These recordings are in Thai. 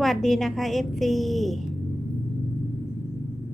วัสดีนะคะ FC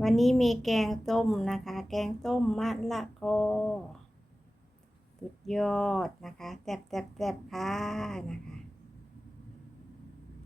วันนี้มีแกงส้มนะคะ แกงส้มมะละกอสุดยอดนะคะแซ่บแซ่บแซ่บค่ะนะคะ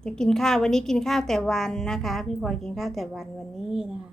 จะกินข้าววันนี้กินข้าวแต่วันนะคะ พี่พลอยกินข้าวแต่วันวันนี้นะคะ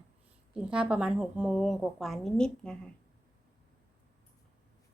กินข้าวประมาณหกโมงกว่าๆนิดๆนะคะ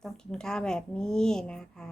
ต้องกินข้าวแบบนี้นะคะ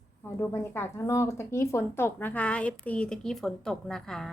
มา ดูบรรยากาศข้างนอกตะกี้ฝนตกนะคะ FT ตะกี้ฝนตกนะคะ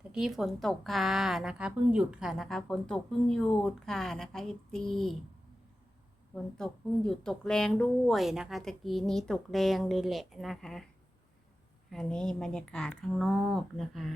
ตะกี้ฝนตกค่ะนะคะเพิ่งหยุดค่ะนะคะฝนตกเพิ่งหยุดค่ะนะคะ FT ฝนตกเพิ่งหยุดตกแรงด้วยนะคะตะกี้นี้ตกแรงเลยแหละนะคะอันนี้บรรยากาศข้างนอกนะคะ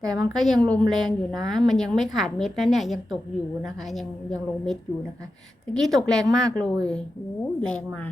แต่มันก็ยังลมแรงอยู่นะ มันยังไม่ขาดเม็ดนะเนี่ยยังตกอยู่นะคะ ยังยังลงเม็ดอยู่นะคะตะกี้ตกแรงมากเลยโอ้แรงมา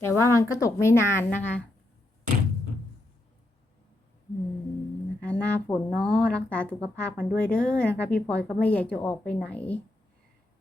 แต่ว่ามันก็ตกไม่นานนะคะอืมนะคะหน้าฝนเนาะรักษาสุขภาพกันด้วยเด้อนะคะ พี่พลอยก็ไม่อยากจะออกไปไหน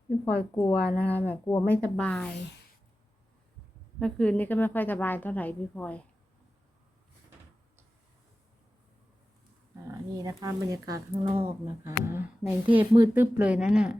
พี่พลอยกลัวนะคะแบบกลัวไม่สบายเมื่อคืนนี้ก็ไม่ค่อยสบายเท่าไหร่พี่พลอยอ่านี่นะคะบรรยากาศข้างนอกนะคะ ในเทพมืดตึ๊บเลยนะน่ะ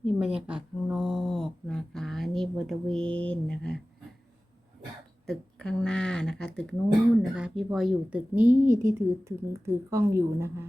นี่บรรยากาศข้างนอกนะคะ นี่บริเวณนะคะ ตึกข้างหน้านะคะ ตึกนู้นนะคะ พี่พลอยอยู่ตึกนี้ที่ถือถือถือกล้องอยู่นะคะ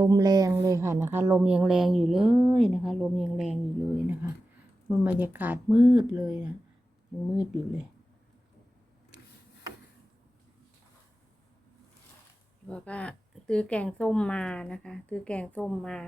ลมแรงเลยค่ะนะคะ ลมยังแรงอยู่เลยนะคะ ลมยังแรงอยู่เลยนะคะมันบรรยากาศมืดเลยนะยังมืดอยู่เลยแล้วก็ซื้อแกงส้มมานะคะซื้อแกงส้มมา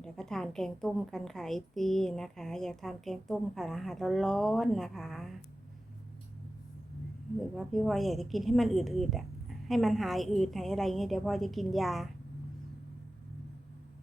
เดี๋ยวก็ทานแกงต้มกันค่ะไอซีนะคะ อยากทานแกงต้มค่ะอาหารร้อนๆนะคะ หรือว่าพี่พลอยอยากจะกินให้มันอืดๆอะ ให้มันหายอืดหายอะไรเงี้ยเดี๋ยวพลอยจะกินยา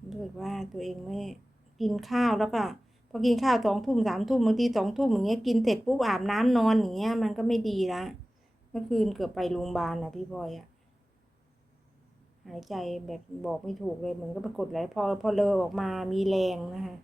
รู้สึกว่าตัวเองไม่กินข้าวแล้วก็พอกินข้าวสองทุ่มสามทุ่มบางทีสองทุ่มอย่างเงี้ยกินเสร็จปุ๊บอาบน้ำนอนอย่างเงี้ยมันก็ไม่ดีละเมื่อคืนเกือบไปโรงพยาบาลอะพี่พลอยอะ หายใจแบบบอกไม่ถูกเลยเหมือนก็ปรากฏไหลพอพอเลอออกมามีแรงนะคะ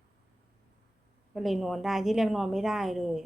ก็เลยนอนได้ที่แรกนอนไม่ได้เลย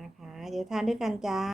นะคะ เดี๋ยวทานด้วยกันจ้า